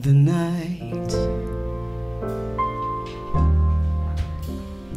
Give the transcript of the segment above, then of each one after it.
the night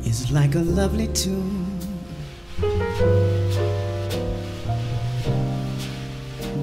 is like a lovely tune.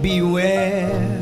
Beware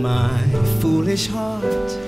my foolish heart.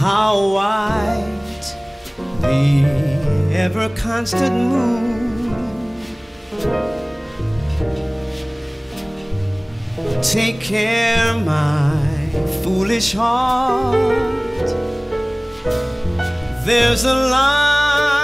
How white the ever constant moon Take care, my foolish heart. There's a line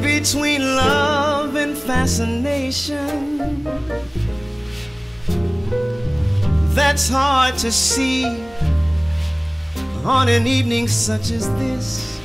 between love and fascination that's hard to see on an evening such as this.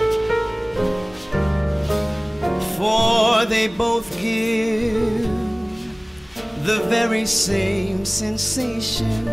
For they both give the very same sensation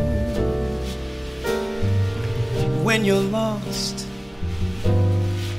when you're lost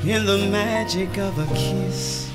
in the magic of a kiss.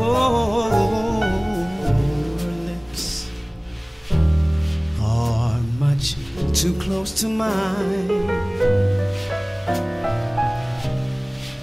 Oh, her lips are much too close to mine.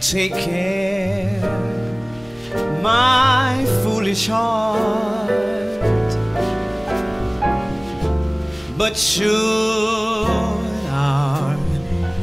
Take care, my foolish heart. But should our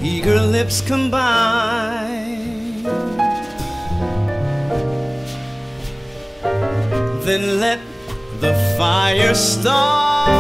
eager lips combine, then let the fire start.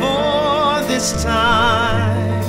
For this time,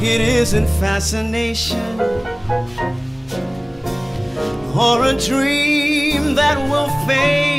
it isn't fascination or a dream that will fade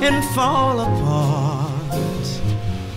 and fall apart.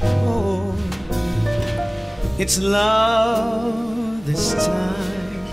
Oh, it's love this time.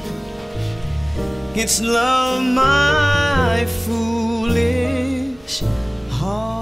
It's love, my foolish heart.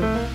Her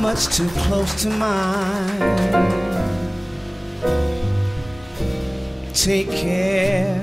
much too close to mine. Take care,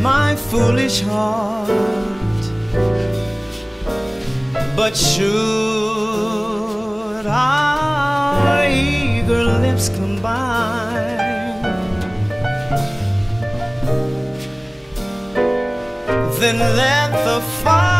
my foolish heart. But should our eager lips combine? then let the fire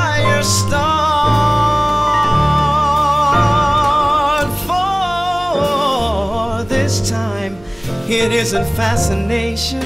it isn't fascination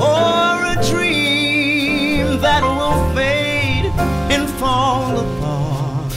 or a dream that will fade and fall apart.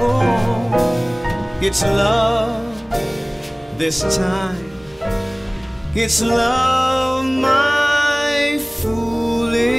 Oh, it's love this time. It's love, my foolish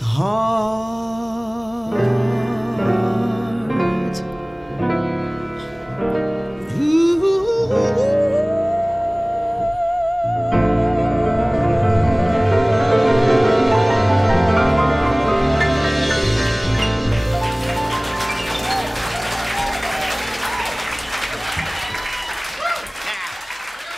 heart.